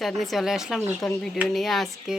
চাঁদনি চলে আসলাম নতুন ভিডিও নিয়ে। আজকে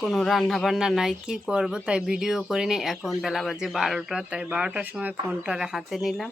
কোনো রান্না বান্না নাই, কি করব তাই ভিডিও করিনি। এখন বেলা বাজে বারোটা, তাই বারোটার সময় ফোনটা হাতে নিলাম।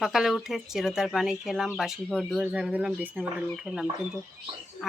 সকালে উঠে চিরতার পানি খেলাম, বাসি ঘর দুয়ার ঝাড়ু দিলাম, বিছনা বাটন উঠেলাম কিন্তু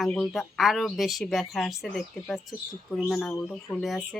আঙ্গুলটা আরও বেশি ব্যথা আসছে, দেখতে পাচ্ছি কী পরিমাণ আঙুলটা ফুলে আছে।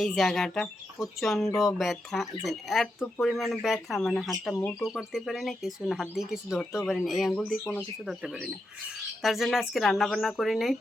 এই জায়গাটা প্রচণ্ড ব্যথা যে এত পরিমাণে ব্যথা মানে হাতটা মুঠো করতে পারি না কিছু না, হাত দিয়ে কিছু ধরতেও পারি না এই আঙ্গুল দিয়ে কোনো কিছু ধরতে পারি না তার জন্য আজকে রান্না বান্না করে নেই।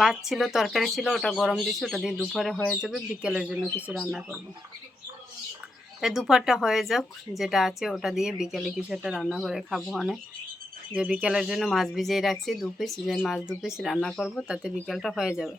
ভাত ছিল, তরকারি ছিল, ওটা গরম দিয়েছি ওটা দিয়ে দুপুরে হয়ে যাবে, বিকেলের জন্য কিছু রান্না করব। তাই দুপুরটা হয়ে যাক, যেটা আছে ওটা দিয়ে বিকেলে কিছু একটা রান্না করে খাব অনেক। যে বিকেলের জন্য মাছ ভিজিয়ে রাখছি, দু পিস, যে মাছ দু পিস রান্না করব, তাতে বিকেলটা হয়ে যাবে।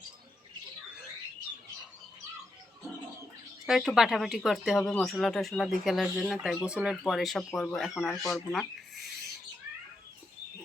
একটু বাটাবাটি করতে হবে মশলা টশলা বিকেলের জন্য, তাই গোসলের পরে সব করব, এখন আর করব না।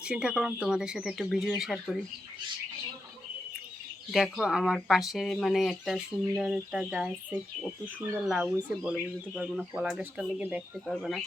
চিন্তা করলাম তোমাদের সাথে একটু ভিডিও শেয়ার করি। দেখো, আমার পাশে মানে একটা সুন্দর একটা গাছে কত সুন্দর লাউ হয়েছে বলে বুঝতে পারব না, কলা গাছটা লেগে দেখতে পারব না।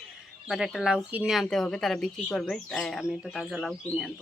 বাট একটা লাউ কিনে আনতে হবে, তারা বিক্রি করবে, তাই আমি একটা তাজা লাউ কিনে আনব।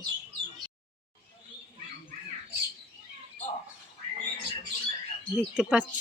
দেখতে পাচ্ছ?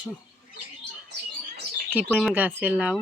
কি পরিমাণ গাছের লাউ?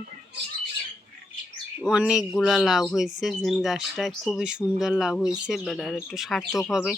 অনেকগুলা লাউ হয়েছে, যেন গাছটায় খুবই সুন্দর লাউ হয়েছে বাট আর একটু সার্থক হবে।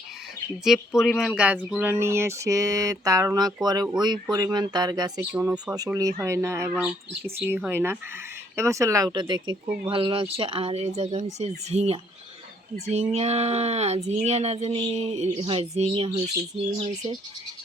যে পরিমাণ গাছগুলো নিয়ে সে তাড়না করে, ওই পরিমাণ তার গাছে কোনো ফসলই হয় না এবং কিছুই হয় না। এবছর লাউটা দেখে খুব ভালো লাগছে, আর এই জায়গা হচ্ছে ঝিঙা। ঝিঙা ঝিঙা না জানি, হয় ঝিঙা হয়েছে ঝিঙা হয়েছে।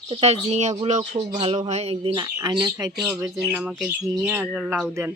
তো তার ঝিঙাগুলোও খুব ভালো হয়, একদিন আয়না খাইতে হবে যে আমাকে ঝিঙে আর লাউ দেন।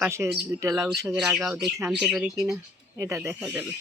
পাশে দুটো লাউ শাকের আগাও দেখে আনতে পারি কিনা, এটা দেখা যাবে।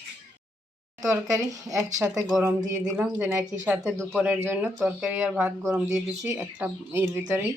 তরকারি একসাথে গরম দিয়ে দিলাম, যেন একই সাথে দুপুরের জন্য তরকারি আর ভাত গরম দিয়ে দিছি, একটা এর ভিতরেই।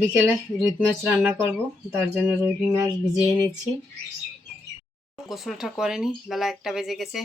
বিকেলে রুই মাছ রান্না করব, তার জন্য রুই মাছ ভিজিয়ে নিচ্ছি। গোসলটা করেনি বেলা একটা বেজে গেছে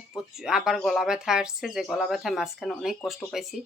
আবার গলা ব্যথা আসছে, যে গলা ব্যথা মাঝখানে অনেক কষ্ট পাইছি,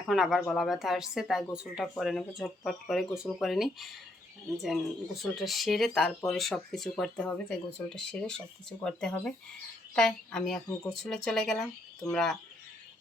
এখন আবার গলা ব্যথা আসছে, তাই গোসলটা করে নেব, ঝটপট করে গোসল করে নিই। যে গোসলটা সেরে তারপরে সব কিছু করতে হবে। তাই গোসলটা সেরে সব কিছু করতে হবে। তাই আমি এখন গোসলে চলে গেলাম। তোমরা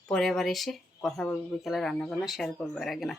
পরে আবার এসে কথা বলব বিকেলে রান্নাবান্না শেয়ার করব আর আগে না।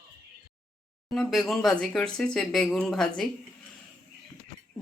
বেগুন ভাজি করছি যে বেগুন ভাজি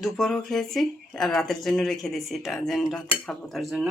দুপুরও খেয়েছি আর রাতের জন্য রেখে দিয়েছি এটা যেন রাতে খাব তার জন্য।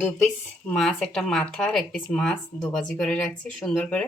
দু পিস মাছ একটা মাথা আর এক পিস মাছ দু ভাজি করে রাখছি সুন্দর করে।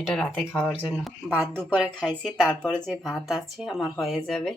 এটা রাতে খাওয়ার জন্য। ভাত দুপুরে খাইছি, তারপরে যে ভাত আছে আমার হয়ে যাবে।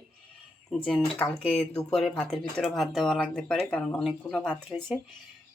যে কালকে দুপুরে ভাতের ভিতরে ভাত দেওয়া লাগতে পারে, কারণ অনেকগুলো ভাত রয়েছে।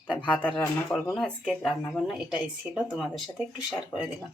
তা ভাত আর রান্না করব না, আজকে রান্না বান্না এটাই ছিল, তোমাদের সাথে একটু শেয়ার করে দিলাম।